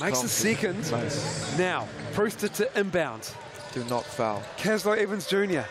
Makes the second. Nice. Now, Brewster to inbound. Do not foul. Kazlo Evans Jr.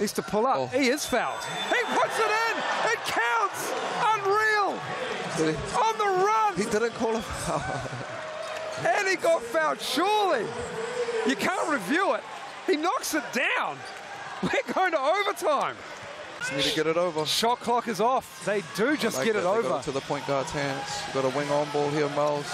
needs to pull up. Oh. He is fouled. He puts it in. It counts. Unreal. On the run. He didn't call a foul. And he got fouled. Surely. You can't review it. He knocks it down. We're going to overtime. Just need to get it over. Shot clock is off. They do just Like get that. it They over. it to the point guard's hands. Got a wing on ball here, Miles.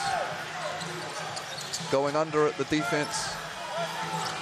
Going under at the defense.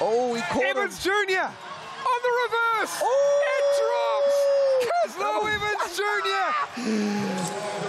Oh, he caught Evans him. Jr. on the reverse. Oh! It drops. Oh! Kazlo Evans Jr.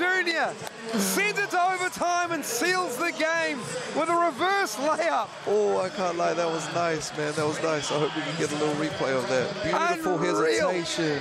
Jr. sends it to overtime and seals the game with a reverse layup. Oh, I can't lie. That was nice, man. That was nice. I hope we can get a little replay of that. Beautiful Unreal. hesitation.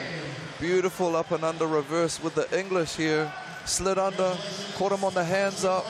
Beautiful up and under reverse with the English here. Slid under, caught him on the hands up.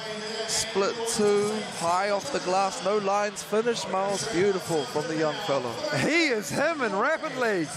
Split two, high off the glass, no lines, finish Miles. Beautiful from the young fella. He is him in Rapid League.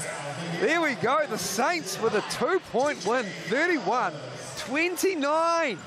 There we go. The Saints with a two point win, 31 29.